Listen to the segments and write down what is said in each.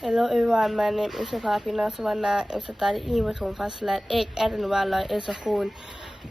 Hello everyone, my name is Sapapina Savanna. I'm studying in Pathom First Slash 8 at Anwar Roy School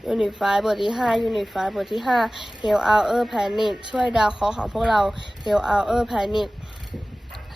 Unit 5 บทที่ 5 Unit 5 บทที่ 5 Help Our Planet ช่วยดาวเคราะห์ของพวกเรา Help Our Planet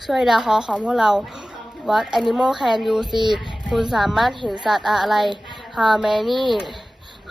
ช่วยดาวเคราะห์ของพวกเรา What animal can you see คุณสามารถเห็นสัตว์อะไร How many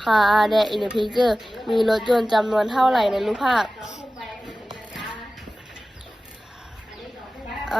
car are there in the picture มีรถยนต์จำนวนเท่าไหร่ในรูปภาพ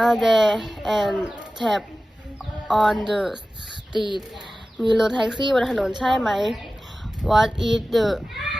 Are there and tap on the street มีรถแท็กซี่บนถนนใช่ไหม What is the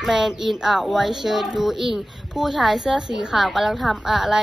man in a white shirt doing ผู้ชายเสื้อสีขาวกำลังทำอะไร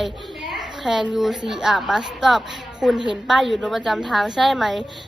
Can you see a bus stop คุณเห็นป้ายอยู่รถประจำทางใช่ไหม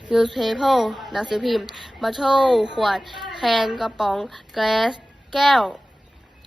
Newspaper หนังสือพิมพ์ Bottle ขวด Can กระป๋อง Glass แก้ว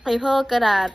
Paper กระดาษ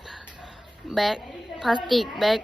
Bag พลาสติก Bag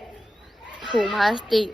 ถุงพลาสติก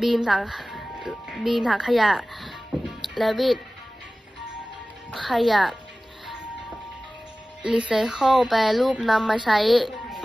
บีนถังบีนถังขยะ และบิดขยะ รีไซเคิลแปรรูปนำมาใช้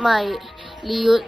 ใหม่ รียูส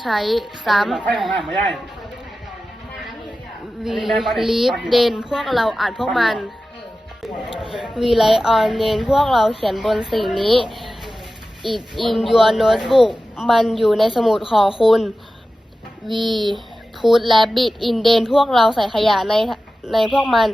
ใช้ซ้ำวีลีฟเดนพวกเราอ่านพวกมันวีไลออนเดนพวกเราเขียนบนสิ่งนี้ it in your notebook มันอยู่ในสมุดของคุณ we put rabbit in den พวกเราใส่ขยะในในพวกมัน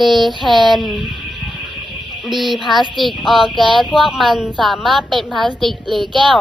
they can be plastic or gas พวกมันสามารถเป็นพลาสติกหรือแก้ว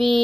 we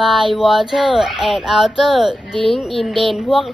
buy water and other drink in den พวก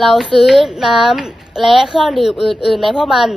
เราซื้อน้ำและเครื่องดื่มอื่น ๆ ในพวกมัน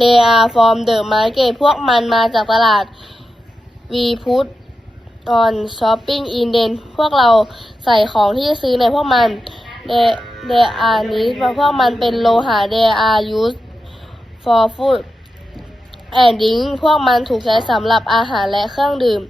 they are from the market พวกมันมาจากตลาด we put on shopping in den พวกเราใส่ของที่ซื้อในพวกมัน they they are นี้พวกมันเป็นโลหะ they are used for food and drink พวกมันถูกใช้สำหรับอาหารและเครื่องดื่ม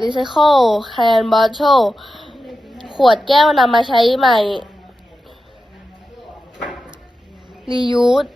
recycle can bottle ขวดแก้วนำมาใช้ใหม่ reuse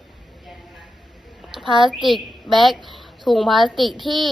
พลาสติกแบ็ก ถุงพลาสติกที่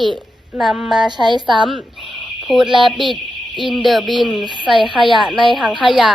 นำมาใช้ซ้ำ put rabbit in the bin ใส่ขยะในถังขยะ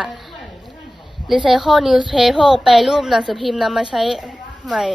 recycle newspaper แปรรูปหนังสือพิมพ์นำมาใช้ใหม่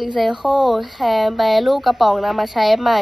recycle แคร์แปรรูปกระป๋องนำมาใช้ใหม่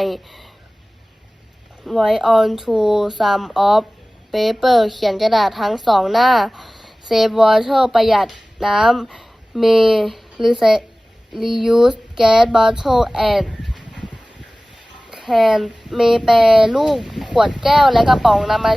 Write on to some of paper เขียนกระดาษทั้งสองหน้า Save water ประหยัดน้ำ May reuse gas bottle and can may แปรรูปขวดแก้วและกระป๋องนำมา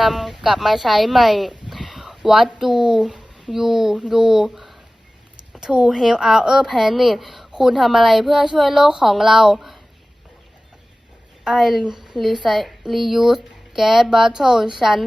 นำกลับมาใช้ใหม่ What do you do to help our planet คุณทำอะไรเพื่อช่วยโลกของเรา I reuse gas bottle ฉัน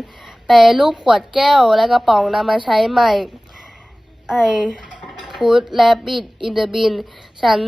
แปรรูปขวดแก้วและกระป๋องนำมาใช้ใหม่ I put rabbit in the bin ฉัน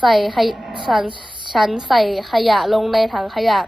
ใส่ขยฉันฉันใส่ขยะลงในถังขยะ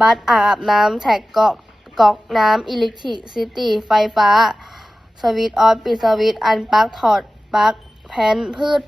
บัตอาบน้ำแท็กก๊อกก๊อกน้ำอิเล็กทริซิตี้ ไฟฟ้า สวิตช์ออฟปิดสวิตช์อันปลั๊กถอดปลั๊กแพนพืช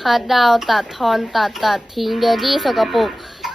คัดดาวตัดทอนตัดตัดทิ้งเดอร์ดี้สกปรก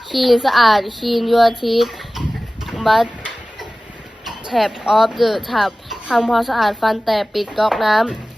คีนสะอาดคีนยัวทีสบัตแท็บออฟเดอะทับทำความสะอาดฟันแต่ปิดก๊อกน้ำ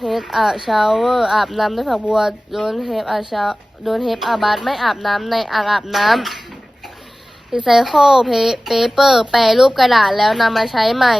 เฮดอาชาวเวอร์อาบน้ำด้วยฝักบัวโดนเฮฟอาชาโดนเฮฟอาบัตไม่อาบน้ำในอ่างอาบน้ำรีไซเคิลเปเปอร์แปรรูปกระดาษแล้วนำมาใช้ใหม่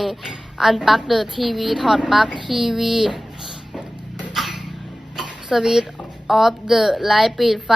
อันปลั๊กเดอทีวีถอดปลั๊กทีวีสวิตออฟเดอะไลท์ปิดไฟ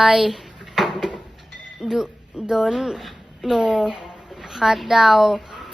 ดนโนคัดดาว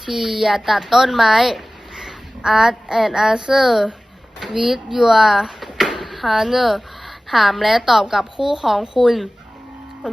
ทีอย่าตัดต้นไม้ Art and answer with your partner ถามและตอบกับคู่ของคุณ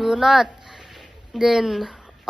Do not then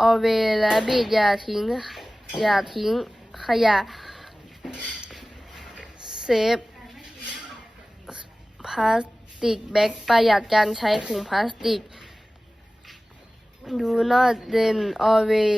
always rabbit อย่าทิ้ง อย่าทิ้งขยะ Save พลาสติกแบ็กประหยัดการใช้ถุงพลาสติก Do not then always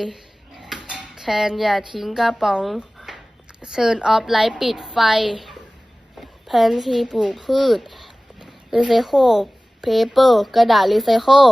can อย่าทิ้งกระป๋อง Turn off light ปิดไฟ แพนทีปลูกพืชรีไซเคิลเพเปอร์กระดาษรีไซเคิล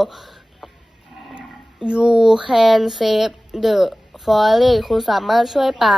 you can save the forest คุณสามารถช่วยป่า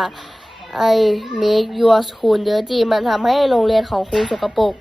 I make your school dirty มันทำให้โรงเรียนของคุณสกปรก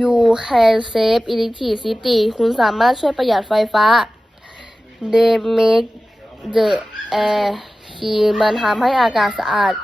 you can save electricity คุณสามารถช่วยประหยัดไฟฟ้า they make the air clean มันทำให้อากาศสะอาด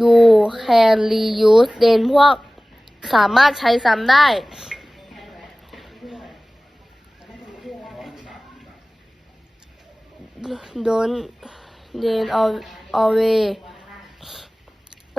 you can reuse เดนพวกสามารถใช้ซ้ำได้ don't then al- always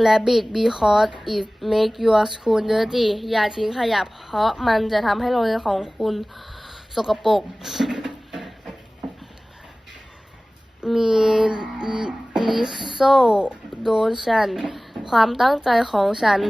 rabbit because it make your school dirty อย่าทิ้งขยะเพราะมันจะทำให้โรงเรียนของคุณสกปรกมีลิโซ โดชัน ความตั้งใจของฉัน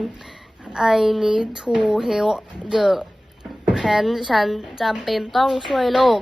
I need to help the plant ฉันจำเป็นต้องช่วยโลก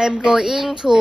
I'm going to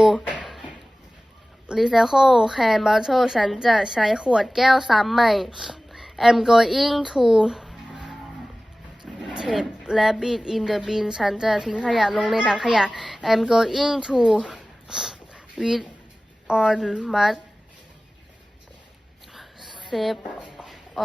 recycle can bottle ฉันจะใช้ขวดแก้วซ้ำใหม่ I'm going to take rabbit in the bin ฉันจะทิ้งขยะลงในถังขยะ I'm going to read on must save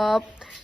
of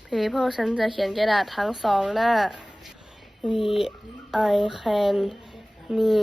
paper ฉันจะเขียนกระดาษทั้งสองหน้า We I can มี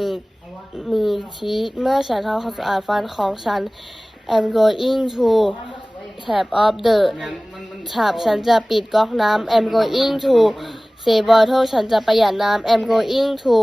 มีชีสเมื่อฉันทำความสะอาดฟันของฉัน I'm going to tap off the ฉาบฉันจะปิดก๊อกน้ำ I'm going to save water ฉันจะประหยัดน้ำ I'm going to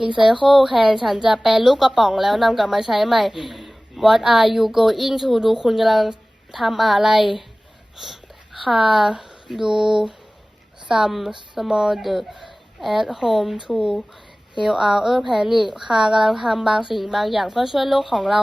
recycle can ฉันจะแปรรูปกระป๋องแล้วนำกลับมาใช้ใหม่ What are you going to ดูคุณกำลัง ทำอะไร Car do some small the at home to help our planet คากำลังทำบางสิ่งบางอย่างเพื่อช่วยโลกของเรา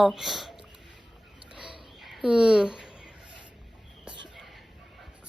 He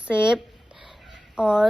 save or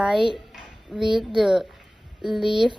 light with the leaf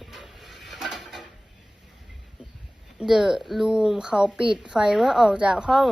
the room เขาปิดไฟเมื่อออกจากห้อง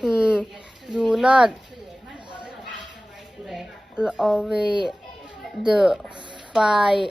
He do not away the fire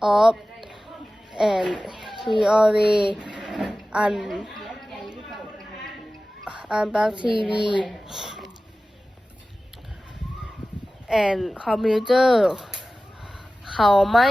of and he always un unplug TV and computer เขาไม่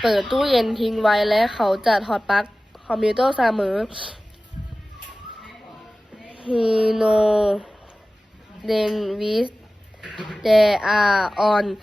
เปิดตู้เย็นทิ้งไว้และเขาจะถอดปลั๊กคอมพิวเตอร์เสมอ He know then with they are on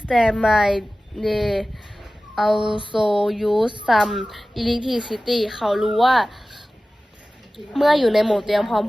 standby they also use some electricity เขารู้ว่า เมื่ออยู่ในโหมดเตรียมพร้อม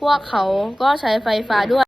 พวกเขาก็ใช้ไฟฟ้าด้วย